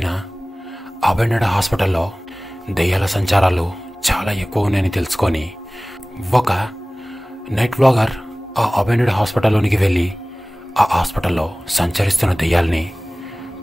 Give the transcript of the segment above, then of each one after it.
పడిన అబెండెడ్ హాస్పిటల్లో దెయ్యాల సంచారాలు చాలా ఎక్కువ ఉన్నాయని తెలుసుకొని ఒక నైట్ వ్లాగర్ ఆ అబెండెడ్ హాస్పిటల్లోనికి వెళ్ళి ఆ హాస్పిటల్లో సంచరిస్తున్న దెయ్యాల్ని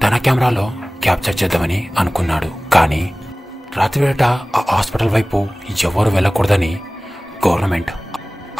తన కెమెరాలో క్యాప్చర్ చేద్దామని అనుకున్నాడు. కానీ రాత్రివేట ఆ హాస్పిటల్ వైపు ఎవరు వెళ్ళకూడదని గవర్నమెంట్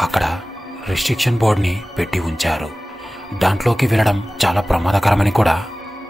అక్కడ రిస్ట్రిక్షన్ బోర్డుని పెట్టి ఉంచారు. దాంట్లోకి వెళ్ళడం చాలా ప్రమాదకరమని కూడా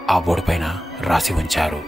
ఆ బోర్డు పైన రాసి ఉంచారు.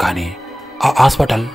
కానీ ఆ హాస్పిటల్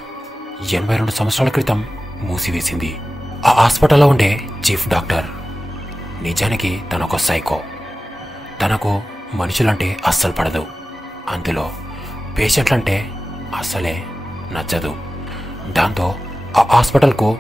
ఎనభై రెండు సంవత్సరాల క్రితం మూసివేసింది. ఆ హాస్పిటల్లో ఉండే చీఫ్ డాక్టర్ నిజానికి తనొక సైకో. తనకు మనుషులంటే అస్సలు పడదు. అందులో పేషెంట్లంటే అస్సలే నచ్చదు. దాంతో ఆ హాస్పిటల్కు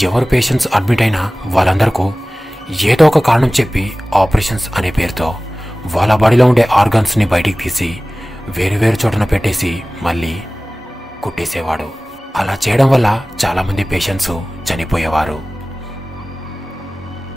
ఎవరు పేషెంట్స్ అడ్మిట్ అయినా వాళ్ళందరికీ ఏదో ఒక కారణం చెప్పి ఆపరేషన్స్ అనే పేరుతో వాళ్ళ బాడీలో ఉండే ఆర్గన్స్ని బయటికి తీసి వేరు వేరు చోటన పెట్టేసి మళ్ళీ కుట్టేసేవాడు. అలా చేయడం వల్ల చాలామంది పేషెంట్స్ చనిపోయేవారు.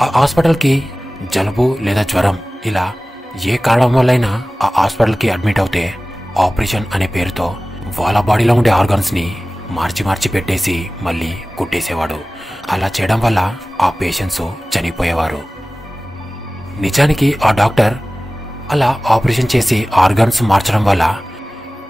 ఆ హాస్పిటల్కి జలుబు లేదా జ్వరం ఇలా ఏ కారణం వల్లైనా ఆ హాస్పిటల్కి అడ్మిట్ అవుతే ఆపరేషన్ అనే పేరుతో వాళ్ళ బాడీలో ఉండే ఆర్గాన్స్ని మార్చి మార్చి పెట్టేసి మళ్ళీ కుట్టేసేవాడు. అలా చేయడం వల్ల ఆ పేషెంట్స్ చనిపోయేవారు. నిజానికి ఆ డాక్టర్ అలా ఆపరేషన్ చేసి ఆర్గాన్స్ మార్చడం వల్ల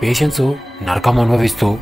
పేషెంట్స్ నరకం అనుభవిస్తూ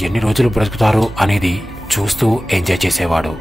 ఎన్ని రోజులు బ్రతుకుతారు అనేది చూస్తూ ఎంజాయ్ చేసేవాడు.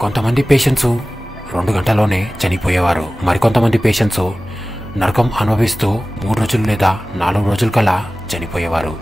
కొంతమంది పేషెంట్స్ రెండు గంటల్లోనే చనిపోయేవారు. మరికొంతమంది పేషెంట్స్ నరకం అనుభవిస్తూ మూడు రోజులు లేదా నాలుగు రోజుల కల్లా చనిపోయేవారు.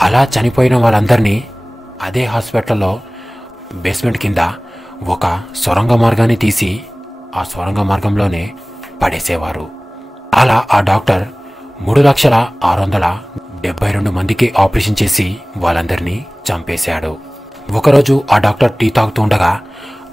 అలా చనిపోయిన వాళ్ళందరినీ అదే హాస్పిటల్లో బేస్మెంట్ కింద ఒక సొరంగ మార్గాన్ని తీసి ఆ సొరంగ మార్గంలోనే పడేసేవారు. అలా ఆ డాక్టర్ మూడు లక్షల ఆరు వందల డెబ్బై రెండు మందికి ఆపరేషన్ చేసి వాళ్ళందరినీ చంపేశాడు. ఒకరోజు ఆ డాక్టర్ టీ తాగుతూ ఉండగా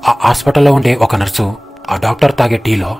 ఆ హాస్పిటల్లో ఉండే ఒక నర్సు ఆ డాక్టర్ తాగే టీలో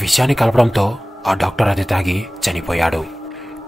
విషయాన్ని కలపడంతో ఆ డాక్టర్ అది తాగి చనిపోయాడు.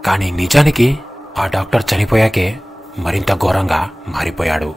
కానీ నిజానికి ఆ డాక్టర్ చనిపోయాకే మరింత ఘోరంగా మారిపోయాడు.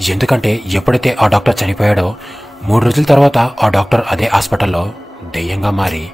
ఎందుకంటే ఎప్పుడైతే ఆ డాక్టర్ చనిపోయాడో మూడు రోజుల తర్వాత ఆ డాక్టర్ అదే హాస్పిటల్లో దెయ్యంగా మారి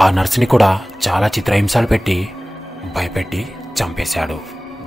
ఆ నర్సుని కూడా చాలా చిత్రహింసలు పెట్టి భయపెట్టి చంపేశాడు.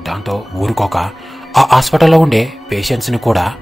దాంతో ఊరుకోక ఆ హాస్పిటల్లో ఉండే పేషెంట్స్ని కూడా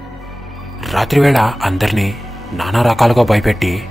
రాత్రివేళ అందరినీ నానా రకాలుగా భయపెట్టి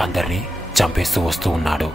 అందరినీ చంపేస్తూ వస్తూ ఉన్నాడు.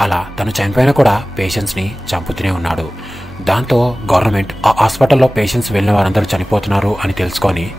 అలా తను చనిపోయినా కూడా పేషెంట్స్ని చంపుతూనే ఉన్నాడు. దాంతో గవర్నమెంట్ ఆ హాస్పిటల్లో పేషెంట్స్ వెళ్ళిన వారందరూ చనిపోతున్నారు అని తెలుసుకొని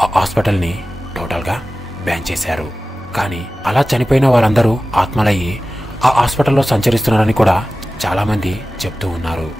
ఆ హాస్పిటల్ని టోటల్గా బ్యాన్ చేశారు. కానీ అలా చనిపోయిన వారందరూ ఆత్మలయ్యి ఆ హాస్పిటల్లో సంచరిస్తున్నారని కూడా చాలామంది చెప్తూ ఉన్నారు.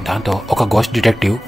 దాంతో ఒక గోస్ట్ డిటెక్టివ్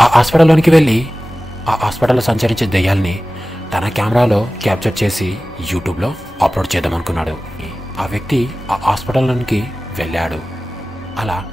ఆ హాస్పిటల్లోనికి వెళ్ళి ఆ హాస్పిటల్లో సంచరించే దెయ్యాల్ని తన కెమెరాలో క్యాప్చర్ చేసి యూట్యూబ్లో అప్లోడ్ చేద్దామనుకున్నాడు. ఆ వ్యక్తి ఆ హాస్పిటల్లోనికి వెళ్ళాడు. అలా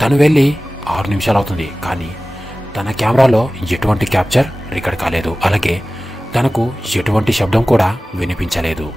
తను వెళ్ళి ఆరు నిమిషాలు అవుతుంది కానీ తన కెమెరాలో ఎటువంటి క్యాప్చర్ రికార్డ్ కాలేదు. అలాగే తనకు ఎటువంటి శబ్దం కూడా వినిపించలేదు.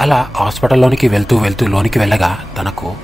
అలా హాస్పిటల్లోనికి వెళ్తూ వెళ్తూ లోనికి వెళ్ళగా తనకు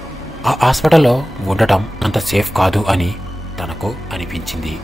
ఆ హాస్పిటల్లో ఉండటం అంత సేఫ్ కాదు అని తనకు అనిపించింది.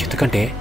ఎందుకంటే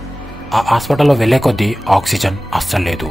ఆ హాస్పిటల్లో వెళ్ళే కొద్దీ ఆక్సిజన్ అస్సలు లేదు.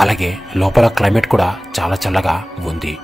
అలాగే లోపల క్లైమేట్ కూడా చాలా చల్లగా ఉంది.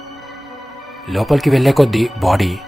లోపలికి వెళ్ళే కొద్దీ బాడీ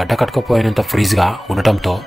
గడ్డ కట్టుకుపోయినంత ఫ్రీజ్గా ఉండటంతో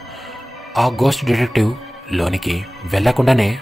ఆ గోస్ట్ డిటెక్టివ్ లోనికి వెళ్ళకుండానే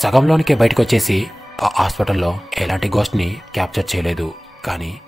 సగంలోనికే బయటకు వచ్చేసి ఆ హాస్పిటల్లో ఎలాంటి గోస్ట్ని క్యాప్చర్ చేయలేదు. కానీ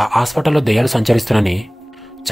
ఆ హాస్పిటల్లో దెయ్యాలు సంచరిస్తున్నని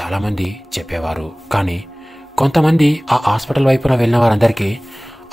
చాలామంది చెప్పేవారు. కానీ కొంతమంది ఆ హాస్పిటల్ వైపున వెళ్ళిన వారందరికీ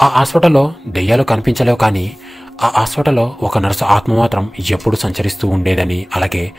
ఆ హాస్పిటల్లో దెయ్యాలు కనిపించలేవు కానీ ఆ హాస్పిటల్లో ఒక నర్సు ఆత్మ మాత్రం ఎప్పుడు సంచరిస్తూ ఉండేదని అలాగే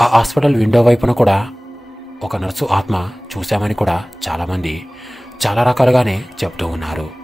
ఆ హాస్పిటల్ విండో వైపున కూడా ఒక నర్సు ఆత్మ చూశామని కూడా చాలామంది చాలా రకాలుగానే చెప్తూ ఉన్నారు.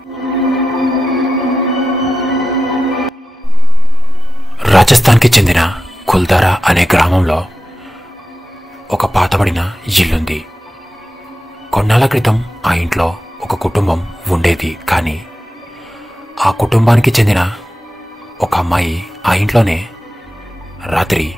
రాజస్థాన్కి చెందిన కుల్దారా అనే గ్రామంలో ఒక పాతబడిన ఇల్లుంది. కొన్నాళ్ళ క్రితం ఆ ఇంట్లో ఒక కుటుంబం ఉండేది కానీ ఆ కుటుంబానికి చెందిన ఒక అమ్మాయి ఆ ఇంట్లోనే రాత్రి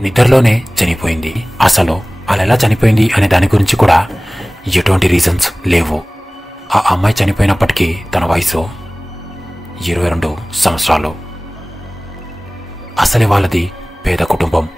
నిద్రలోనే చనిపోయింది. అసలు అలా ఎలా చనిపోయింది అనే దాని గురించి కూడా ఎటువంటి రీజన్స్ లేవు. ఆ అమ్మాయి చనిపోయినప్పటికీ తన వయసు ఇరవై రెండు సంవత్సరాలు. అసలే వాళ్ళది పేద కుటుంబం.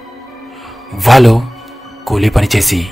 వాళ్ళు కూలీ పని చేసి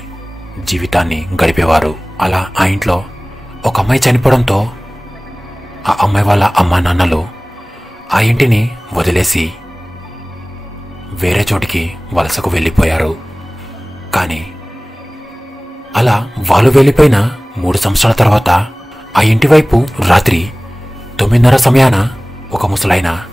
జీవితాన్ని గడిపేవారు. అలా ఆ ఇంట్లో ఒక అమ్మాయి చనిపోవడంతో ఆ అమ్మాయి వాళ్ళ అమ్మా నాన్నలు ఆ ఇంటిని వదిలేసి వేరే చోటికి వలసకు వెళ్ళిపోయారు. కానీ అలా వాళ్ళు వెళ్ళిపోయిన మూడు సంవత్సరాల తర్వాత ఆ ఇంటి వైపు రాత్రి తొమ్మిదిన్నర సమయాన ఒక ముసలైన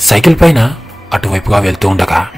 సైకిల్ పైన అటువైపుగా వెళ్తూ ఉండగా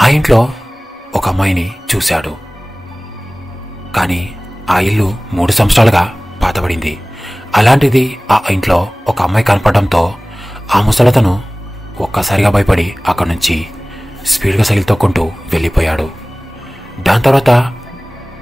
ఆ ఇంట్లో ఒక అమ్మాయిని చూశాడు. కానీ ఆ ఇల్లు మూడు సంవత్సరాలుగా పాతబడింది. అలాంటిది ఆ ఇంట్లో ఒక అమ్మాయి కనపడడంతో ఆ ముసలతను ఒక్కసారిగా భయపడి అక్కడి నుంచి స్పీడ్గా సైకిల్ తొక్కుంటూ వెళ్ళిపోయాడు. దాని తర్వాత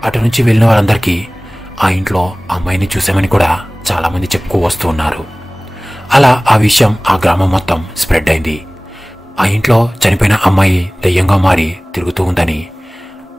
అటు నుంచి వెళ్ళిన వారందరికీ ఆ ఇంట్లో అమ్మాయిని చూసామని కూడా చాలామంది చెప్పుకు వస్తూ ఉన్నారు. అలా ఆ విషయం ఆ గ్రామం మొత్తం స్ప్రెడ్ అయింది. ఆ ఇంట్లో చనిపోయిన అమ్మాయి దెయ్యంగా మారి తిరుగుతూ ఉందని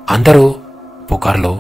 అందరూ పుకార్లు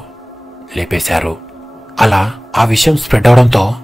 లేపేశారు. అలా ఆ విషయం స్ప్రెడ్ అవడంతో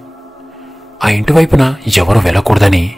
ఆ ఇంటి వైపున ఎవరు వెళ్ళకూడదని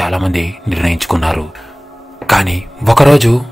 చాలామంది నిర్ణయించుకున్నారు. కానీ ఒకరోజు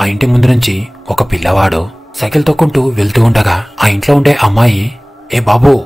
ఆ ఇంటి ముందు నుంచి ఒక పిల్లవాడు సైకిల్ తొక్కుంటూ వెళ్తూ ఉండగా ఆ ఇంట్లో ఉండే అమ్మాయి ఏ బాబు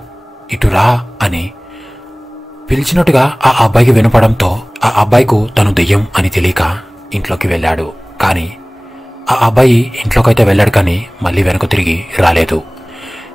ఇటు రా అని పిలిచినట్టుగా ఆ అబ్బాయికి వినపడంతో ఆ అబ్బాయికు తను దెయ్యం అని తెలియక ఇంట్లోకి వెళ్ళాడు. కానీ ఆ అబ్బాయి ఇంట్లోకైతే వెళ్ళాడు కానీ మళ్ళీ వెనక తిరిగి రాలేదు.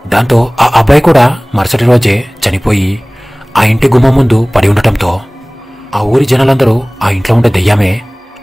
దాంతో ఆ అబ్బాయి కూడా మరుసటి రోజే చనిపోయి ఆ ఇంటి గుమ్మం ముందు పడి ఉండటంతో ఆ ఊరి జనాలందరూ ఆ ఇంట్లో ఉండే దెయ్యమే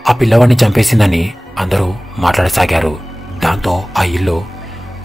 ఆ పిల్లవాడిని చంపేసిందని అందరూ మాట్లాడసాగారు. దాంతో ఆ ఇల్లు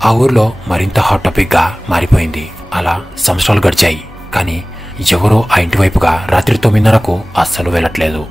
ఆ ఊర్లో మరింత హాట్ టాపిక్గా మారిపోయింది. అలా సంవత్సరాలు గడిచాయి. కానీ ఎవరూ ఆ ఇంటి వైపుగా రాత్రి తొమ్మిదిన్నరకు అస్సలు వెళ్ళట్లేదు.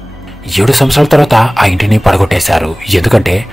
ఏడు సంవత్సరాల తర్వాత ఆ ఇంటిని పడగొట్టేశారు. ఎందుకంటే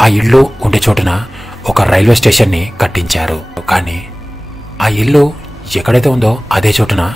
ఆ ఇల్లు ఉండే చోటున ఒక రైల్వే స్టేషన్ని కట్టించారు. కానీ ఆ ఇల్లు ఎక్కడైతే ఉందో అదే చోటున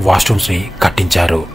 వాష్రూమ్స్ని కట్టించారు.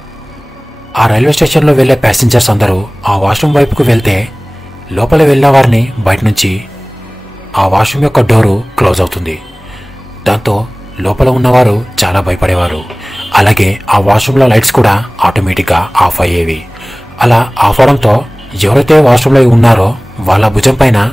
ఆ రైల్వే స్టేషన్లో వెళ్ళే ప్యాసింజర్స్ అందరూ ఆ వాష్రూమ్ వైపుకు వెళ్తే లోపల వెళ్ళిన వారిని బయట నుంచి ఆ వాష్రూమ్ యొక్క డోరు క్లోజ్ అవుతుంది. దాంతో లోపల ఉన్నవారు చాలా భయపడేవారు. అలాగే ఆ వాష్రూమ్లో లైట్స్ కూడా ఆటోమేటిక్గా ఆఫ్ అయ్యేవి. అలా ఆఫ్ అవడంతో ఎవరైతే వాష్రూమ్లో ఉన్నారో వాళ్ళ భుజం పైన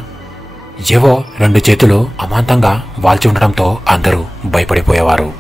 ఏవో రెండు చేతులు అమాంతంగా వాల్చి ఉండడంతో అందరూ భయపడిపోయేవారు.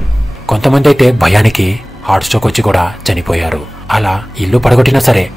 కొంతమంది అయితే భయానికి హార్ట్ స్ట్రోక్ వచ్చి కూడా చనిపోయారు. అలా ఇల్లు పడగొట్టినా సరే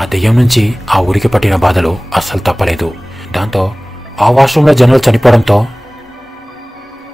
ఆ దెయ్యం నుంచి ఆ ఊరికి పట్టిన బాధలు అస్సలు తప్పలేదు. దాంతో ఆ వాష్రూమ్లో జనాలు చనిపోవడంతో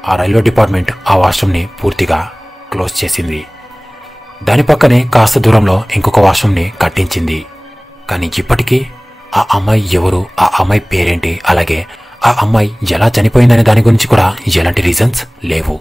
ఆ రైల్వే డిపార్ట్మెంట్ ఆ వాష్రూమ్ని పూర్తిగా క్లోజ్ చేసింది. దాని పక్కనే కాస్త దూరంలో ఇంకొక వాష్రూమ్ని కట్టించింది. కానీ ఇప్పటికీ ఆ అమ్మాయి ఎవరు ఆ అమ్మాయి పేరేంటి అలాగే ఆ అమ్మాయి ఎలా చనిపోయిందనే దాని గురించి కూడా ఎలాంటి రీజన్స్ లేవు.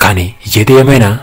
కానీ ఏది ఏమైనా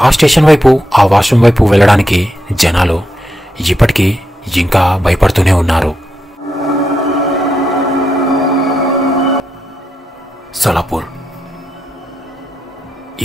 ఆ స్టేషన్ వైపు ఆ వాష్రూమ్ వైపు వెళ్ళడానికి జనాలు ఇప్పటికీ ఇంకా భయపడుతూనే ఉన్నారు. సోలాపూర్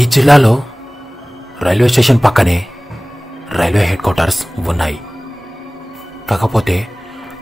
ఈ జిల్లాలో రైల్వే స్టేషన్ పక్కనే రైల్వే హెడ్ క్వార్టర్స్ ఉన్నాయి. కాకపోతే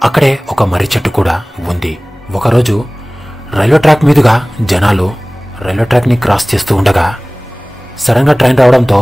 అక్కడే ఒక మర్రి చెట్టు కూడా ఉంది. ఒకరోజు రైల్వే ట్రాక్ మీదుగా జనాలు రైల్వే ట్రాక్ని క్రాస్ చేస్తూ ఉండగా సడన్గా ట్రైన్ రావడంతో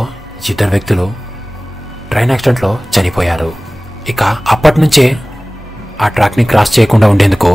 ఇద్దరు వ్యక్తులు ట్రైన్ యాక్సిడెంట్లో చనిపోయారు. ఇక అప్పటి నుంచే ఆ ట్రాక్ని క్రాస్ చేయకుండా ఉండేందుకు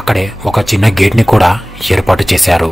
అక్కడే ఒక చిన్న గేట్ని కూడా ఏర్పాటు చేశారు.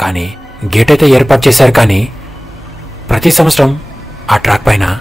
కానీ గేట్ అయితే ఏర్పాటు చేశారు కానీ ప్రతి సంవత్సరం ఆ ట్రాక్ పైన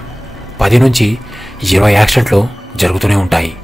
పది నుంచి ఇరవై యాక్సిడెంట్లు జరుగుతూనే ఉంటాయి.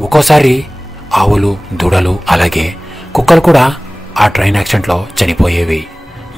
ఒక్కోసారి ఆవులు దూడలు అలాగే కుక్కలు కూడా ఆ ట్రైన్ యాక్సిడెంట్లో చనిపోయేవి.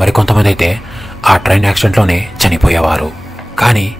మరికొంతమంది అయితే ఆ ట్రైన్ యాక్సిడెంట్లోనే చనిపోయేవారు. కానీ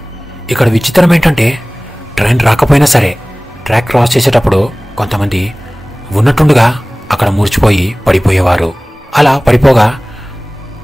ఇక్కడ విచిత్రం ఏంటంటే ట్రైన్ రాకపోయినా సరే ట్రాక్ క్రాస్ చేసేటప్పుడు కొంతమంది ఉన్నట్టుండగా అక్కడ మూర్చిపోయి పడిపోయేవారు. అలా పడిపోగా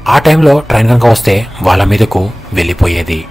ఆ టైంలో ట్రైన్ కనుక వస్తే వాళ్ళ మీదకు వెళ్ళిపోయేది.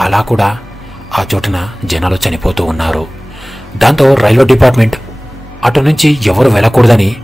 అలా కూడా ఆ చోటున జనాలు చనిపోతూ ఉన్నారు. దాంతో రైల్వే డిపార్ట్మెంట్ అటు నుంచి ఎవరు వెళ్ళకూడదని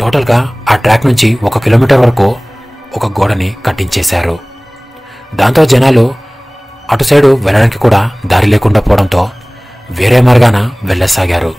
టోటల్గా ఆ ట్రాక్ నుంచి ఒక కిలోమీటర్ వరకు ఒక గోడని కట్టించేశారు. దాంతో జనాలు అటు సైడు వెళ్ళడానికి కూడా దారి లేకుండా పోవడంతో వేరే మార్గాన వెళ్ళసాగారు.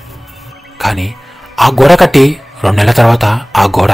కానీ ఆ గోడ కట్టి రెండు నెలల తర్వాత ఆ గోడ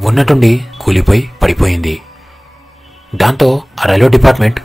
ఉన్నట్టుండి కూలిపోయి పడిపోయింది. దాంతో ఆ రైల్వే డిపార్ట్మెంట్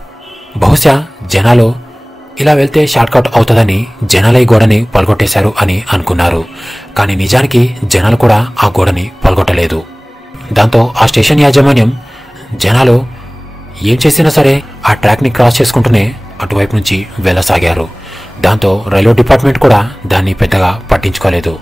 బహుశా జనాలు ఇలా వెళ్తే షార్ట్కట్ అవుతుందని జనాలు ఈ గోడని పలగొట్టేశారు అని అనుకున్నారు. కానీ నిజానికి జనాలు కూడా ఆ గోడని పలగొట్టలేదు. దాంతో ఆ స్టేషన్ యాజమాన్యం జనాలు ఏం చేసినా సరే ఆ ట్రాక్ని క్రాస్ చేసుకుంటూనే అటువైపు నుంచి వెళ్ళసాగారు. దాంతో రైల్వే డిపార్ట్మెంట్ కూడా దాన్ని పెద్దగా పట్టించుకోలేదు.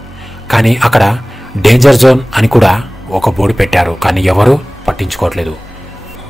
కానీ అక్కడ డేంజర్ జోన్ అని కూడా ఒక బోర్డు పెట్టారు. కానీ ఎవరూ పట్టించుకోవట్లేదు.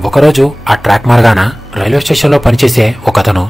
ఒకరోజు ఆ ట్రాక్ మార్గాన రైల్వే స్టేషన్లో పనిచేసే ఒక అతను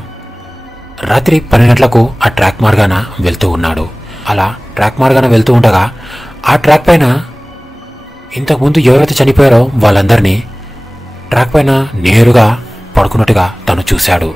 రాత్రి పన్నెండు గంటలకు ఆ ట్రాక్ మార్గాన వెళ్తూ ఉన్నాడు. అలా ట్రాక్ మార్గాన వెళ్తూ ఉండగా ఆ ట్రాక్ పైన ఇంతకుముందు ఎవరైతే చనిపోయారో వాళ్ళందరినీ ట్రాక్ పైన నేరుగా పడుకున్నట్టుగా తను చూశాడు.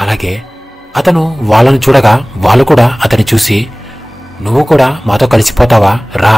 అలాగే అతను వాళ్ళను చూడగా వాళ్ళు కూడా అతన్ని చూసి నువ్వు కూడా మాతో కలిసిపోతావా? రా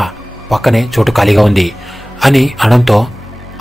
పక్కనే చోటు ఖాళీగా ఉంది అని అనంతో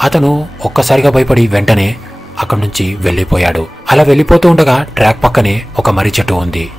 అతను ఒక్కసారిగా భయపడి వెంటనే అక్కడి నుంచి వెళ్ళిపోయాడు. అలా వెళ్ళిపోతూ ఉండగా ట్రాక్ పక్కనే ఒక మర్రి చెట్టు ఉంది.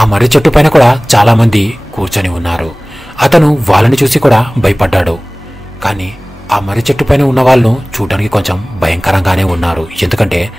ఆ మర్రి చెట్టు పైన కూడా చాలామంది కూర్చొని ఉన్నారు. అతను వాళ్ళని చూసి కూడా భయపడ్డాడు. కానీ ఆ మర్రి చెట్టు పైన ఉన్న వాళ్ళను చూడడానికి కొంచెం భయంకరంగానే ఉన్నారు. ఎందుకంటే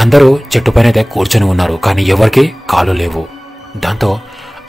అందరూ చెట్టు పైన అయితే కూర్చొని ఉన్నారు కానీ ఎవరికి కాలు లేవు. దాంతో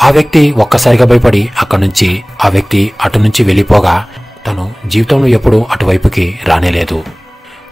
ఆ వ్యక్తి ఒక్కసారిగా భయపడి అక్కడి నుంచి ఆ వ్యక్తి అటు నుంచి వెళ్ళిపోగా తను జీవితంలో ఎప్పుడూ అటువైపుకి రానేలేదు.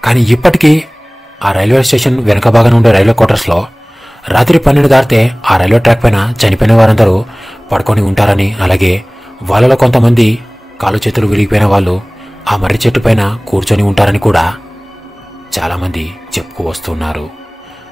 కానీ ఇప్పటికీ ఆ రైల్వే స్టేషన్ వెనుక భాగం ఉండే రైల్వే క్వార్టర్స్లో రాత్రి పన్నెండు దాటితే ఆ రైల్వే ట్రాక్ పైన చనిపోయిన వారందరూ పడుకొని ఉంటారని అలాగే వాళ్ళలో కొంతమంది కాలు చేతులు విరిగిపోయిన వాళ్ళు ఆ మర్రి చెట్టు పైన కూర్చొని ఉంటారని కూడా చాలామంది చెప్పుకు వస్తున్నారు.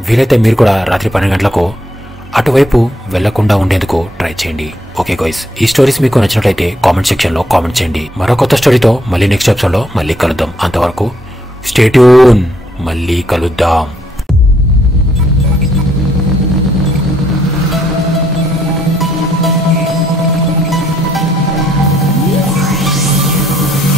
వీలైతే మీరు కూడా రాత్రి పన్నెండు గంటలకు అటువైపు వెళ్ళకుండా ఉండేందుకు ట్రై చేయండి. ఓకే గైస్ ఈ స్టోరీస్ మీకు నచ్చినట్లయితే కామెంట్ సెక్షన్లో కామెంట్ చేయండి. మరో కొత్త స్టోరీతో మళ్ళీ నెక్స్ట్ ఎపిసోడ్లో మళ్ళీ కలుద్దాం. అంతవరకు స్టేట్యూన్ మళ్ళీ కలుద్దాం.